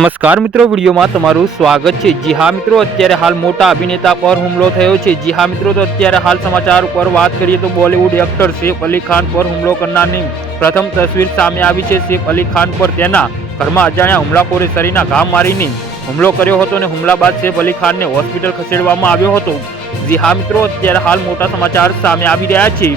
નમસ્કાર મિત્રો, વિડીયોમાં તમારું સ્વાગત છે. જી હા મિત્રો, અત્યારે હાલ મોટા અભિનેતા પર હુમલો થયો છે. જી હા મિત્રો, તો અત્યારે હાલ સમાચાર ઉપર વાત કરીએ તો બોલિવૂડ એક્ટર સૈફ અલી ખાન પર હુમલો કરનારની પ્રથમ તસવીર સામે આવી છે. સૈફ અલી ખાન પર તેના ઘરમાં અજાણ્યા હુમલાખોરે શરીરના ઘા મારીને હુમલો કર્યો હતો અને હુમલા બાદ સૈફ અલી ખાનને હોસ્પિટલ ખસેડવામાં આવ્યો હતો. જી હા મિત્રો, અત્યારે હાલ મોટા સમાચાર સામે આવી રહ્યા છે.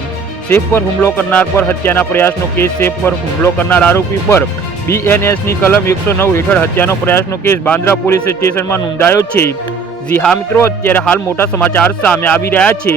સૈફ પર હુમલો કરનાર પર હત્યાના પ્રયાસનો કેસ, સૈફ પર હુમલો કરનાર આરોપી પર બીએનએસની કલમ એકસો નવ હેઠળ હત્યાનો પ્રયાસનો કેસ બાંદ્રા પોલીસ સ્ટેશનમાં નોંધાયો છે. જી હા મિત્રો, અત્યારે હાલ મોટા સમાચાર સામે આવી રહ્યા છે.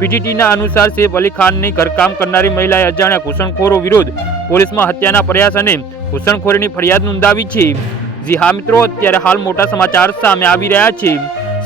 પીટીટીના અનુસાર શેફ અલી ખાનની ઘરકામ કરનારી મહિલાએ અજાણ્યા ઘૂસણખોરો વિરુદ્ધ પોલીસમાં હત્યાના પ્રયાસ અને ઘૂસણખોરીની ફરિયાદ નોંધાવી છે. જી હા મિત્રો, અત્યારે હાલ મોટા સમાચાર સામે આવી રહ્યા છે.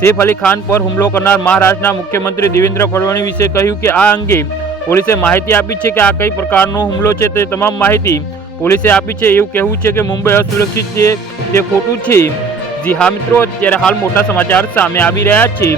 સૈફ અલી ખાન પર હુમલો કરનાર મહારાષ્ટ્રના મુખ્યમંત્રી દેવેન્દ્ર ફડણવીસે વિશે કહ્યું કે આ અંગે પોલીસે માહિતી આપી છે કે આ કઈ પ્રકારનો હુમલો છે તે તમામ માહિતી પોલીસે આપી છે એવું કહેવું છે કે મુંબઈ અસુરક્ષિત છે તે ખોટું છે. જી હા મિત્રો, અત્યારે હાલ મોટા સમાચાર સામે આવી રહ્યા છે.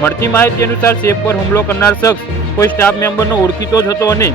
મળતી માહિતી અનુસાર સેફ પર હુમલો કરનાર શખ્સ કોઈ સ્ટાફ મેમ્બરનો ઓળખીતો જ હતો અને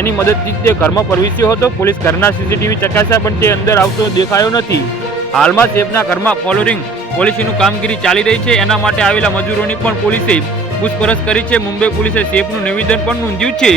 એની મદદથી તે ઘરમાં પ્રવેશ્યો હતો. પોલીસ ઘરના સીસીટીવી ચકાસ્યા પણ તે અંદર આવતો દેખાયો નથી. હાલમાં સેફના ઘરમાં ફોલોરિંગ પોલીસીનું કામગીરી ચાલી રહી છે. એના માટે આવેલા મજૂરોની પણ પોલીસે પૂછપરછ કરી છે. મુંબઈ પોલીસે સેફનું નિવેદન પણ નોંધ્યું છે.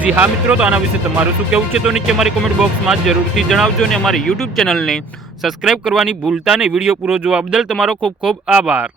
જી હા મિત્રો, તો આના વિશે તમારું શું કહેવું છે તો નીચે મારી કોમેન્ટ બોક્સમાં જરૂરથી જણાવજો અને અમારી યુટ્યુબ ચેનલને સબસ્ક્રાઈબ કરવાની ભૂલતા નહીં. વીડિયો પૂરો જોવા બદલ તમારો ખૂબ ખૂબ આભાર.